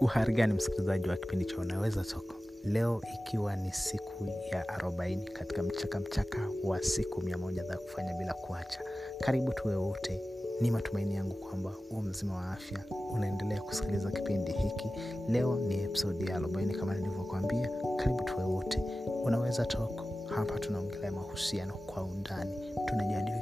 uhari gani msikilizaji wa kipindi cha unaweza soko? Leo ikiwa ni siku ya arobaini katika mchaka mchaka wa siku mia moja za kufanya bila kuacha. Karibu tuwe wote. Ni matumaini yangu kwamba huu mzima wa afya. Unaendelea kusikiliza kipindi hiki. Leo ni episodi ya arobaini kama nilivyokuambia. Karibu tuwe wote. Unaweza toko hapa tunaongelea mahusiano kwa undani. Tunajadili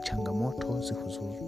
changamoto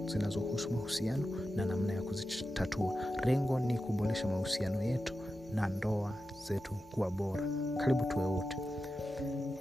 zinazohusu mahusiano na namna ya kuzitatua. Lengo ni kuboresha mahusiano yetu na ndoa zetu kuwa bora. Karibu tuwe wote.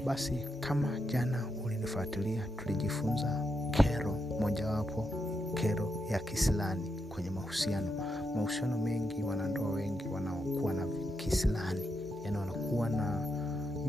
Basi kama jana ulinifuatilia tulijifunza kero mojawapo kero ya kisilani kwenye mahusiano. Mahusiano mengi wanandoa wengi wanaokuwa na kisilani yani wanakuwa na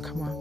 kama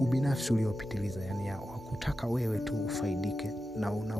ubinafsi uliopitiliza yani wakutaka wewe tu ufaidike na una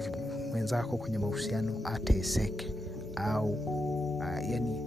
mwenzako kwenye mahusiano ateseke au uh, yani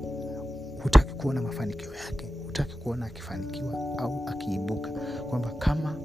hutaki kuona mafanikio yake hutaki kuona akifanikiwa au akiibuka. Kwamba kama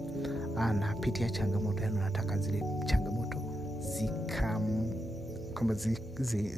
anapitia changamoto yani unataka zile changamoto zikam kwamba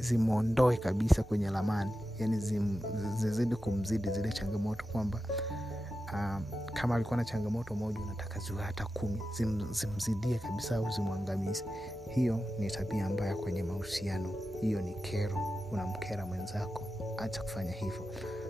zimwondoe zi, zi kabisa kwenye lamani yani zizidi kumzidi zile changamoto kwamba um, kama alikuwa na changamoto moja unataka ziwe hata kumi zim, zimzidie kabisa au zimwangamizi hiyo ni tabia mbaya kwenye mahusiano. Hiyo ni kero. Unamkera mwenzako acha kufanya hivyo.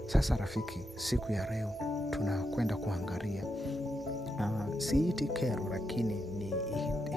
Sasa rafiki siku ya leo tunakwenda kuangalia. Uh, siiti kero lakini ni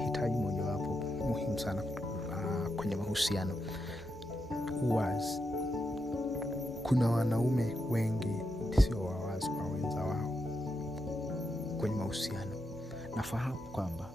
hitaji mojawapo muhimu sana uh, kwenye mahusiano. Uwazi kuna wanaume wengi kwenye mahusiano. Nafahamu kwamba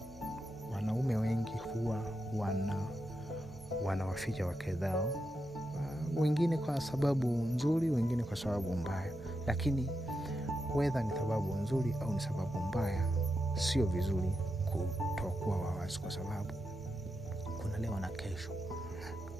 wanaume wengi huwa wana wanawaficha wake zao uh, wengine kwa sababu nzuri wengine kwa sababu mbaya. Lakini wedha ni sababu nzuri au ni sababu mbaya sio vizuri kutokuwa wawazi kwa sababu kuna leo na kesho.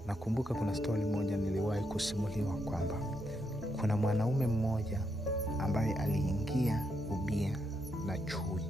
Nakumbuka kuna stori moja niliwahi kusimuliwa kwamba kuna mwanaume mmoja ambaye aliingia na chui.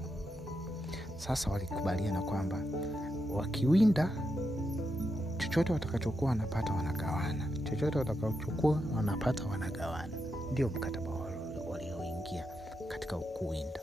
Sasa walikubaliana kwamba wakiwinda chochote watakachokuwa wanapata wanagawana. Chochote watakachokuwa wanapata wanagawana. Ndio mkataba walioingia katika kuwinda.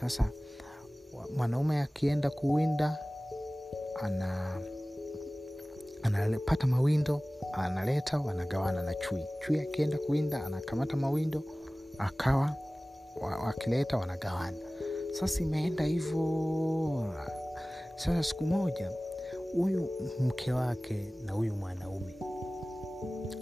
Sasa mwanaume akienda kuwinda ana anapata mawindo analeta wanagawana na chui. Chui akienda kuwinda anakamata mawindo akawa wakileta wanagawana sasa imeenda hivyo. Sasa siku moja huyu mke wake na huyu mwanaume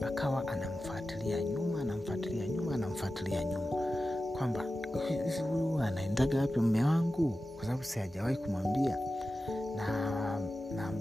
akawa anamfuatilia nyuma anamfuatilia nyuma anamfuatilia nyuma. Kwamba hivi huyu anaendaga wapi mme wangu? Kwa sababu si hajawahi kumwambia. Na, na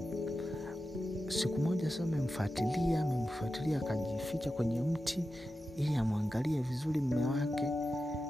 siku moja sasa amemfuatilia amemfuatilia akajificha kwenye mti ili amwangalie vizuri mme wake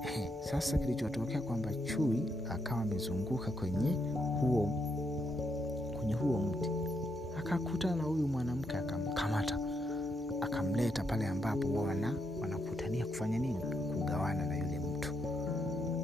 He, sasa kilichotokea kwamba chui akawa amezunguka kwenye huo kwenye huo mti. Akakutana na huyu mwanamke akamkamata akamleta pale ambapo wana wanakutania kufanya nini? Kugawana na yule mtu.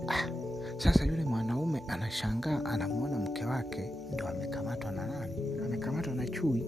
Ah, sasa yule mwanaume anashangaa anamwona mke wake ndo amekamatwa na nani? Amekamatwa na chui.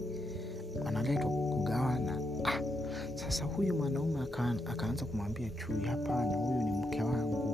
Analetwa kugawana sasa huyu mwanaume akaanza kumwambia chui hapana huyu ni mke wangu.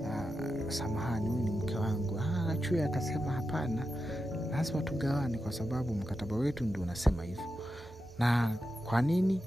Uh, samahani huyu ni mke wangu. Ah, chui akasema hapana lazima tugawane kwa sababu mkataba wetu ndio unasema hivyo. Na kwa nini?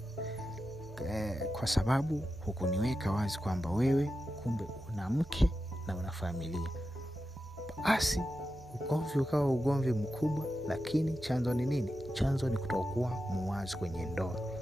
Eh, kwa sababu hukuniweka wazi kwamba wewe kumbe una mke na una familia. Basi ugomvi ukawa ugomvi mkubwa lakini chanzo ni nini? Chanzo ni kutokuwa muwazi kwenye ndoa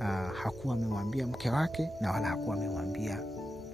uh, hakuwa amemwambia mke wake na wala hakuwa amemwambia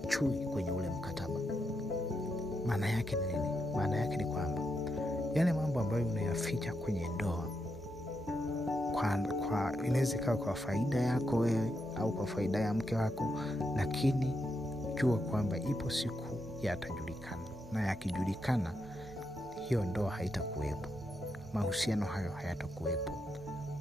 chui kwenye ule mkataba. Maana yake ni nini? Maana yake ni kwamba yale mambo ambayo unayaficha kwenye ndoa kwa inaweza ikawa kwa faida yako wewe au kwa faida ya mke wako lakini jua kwamba ipo siku yatajulikana. Na yakijulikana hiyo ndoa haitakuwepo. Mahusiano hayo hayatakuwepo.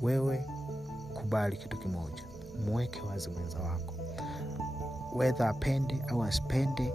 Wewe kubali kitu kimoja mweke wazi mwenza wako. Wedha apende au asipende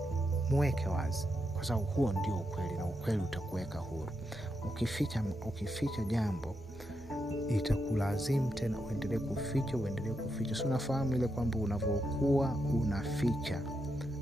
mweke wazi. Kwa sababu huo ndio ukweli na ukweli utakuweka huru. Ukificha ukificha jambo itakulazimu tena uendelee kuficha uendelee kuficha. Si unafahamu ile kwamba unavyokuwa unaficha.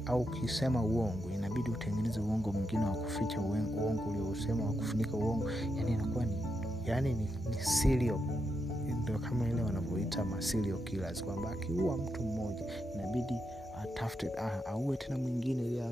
Au ukisema uongo inabidi utengeneze uongo mwingine wa kuficha uongo uliousema wa kufunika uongo. Yani inakuwa ni yani ni, ni serial ndo kama ile wanavyoita serial killers kwamba akiua mtu mmoja inabidi atafute aue tena mwingine ili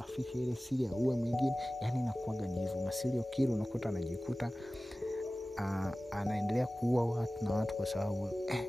afike ile siri aue mwingine. Yani inakuaga ni hivyo maserial kili unakuta anajikuta uh, anaendelea kuua watu na watu kwa sababu eh,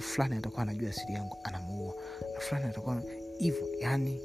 fulani atakuwa anajua siri yangu anamuua. Na fulani atakuwa hivyo yani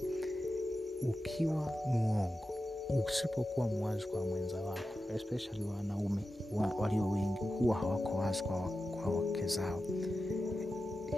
ukiwa muongo usipokuwa mwazi kwa mwenza wako especially wanaume wa, walio wengi huwa hawako wazi kwa, kwa wake zao.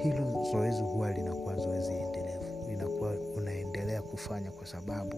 Hilo zoezi huwa linakuwa zoezi endelevu linakuwa unaendelea kufanya kwa sababu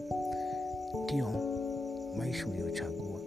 ndio maisha uliochagua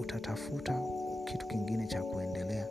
utatafuta kitu kingine cha kuendelea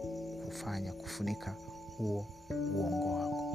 kufanya kufunika huo uongo wako.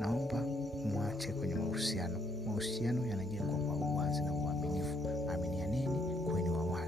Naomba mwache kwenye mahusiano. Mahusiano yanajengwa kwa uwazi na aminianeni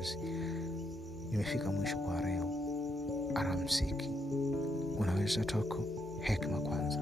wawazi nimefika mwisho kwa leo. Aramsiki. Unaweza toko hekima kwanza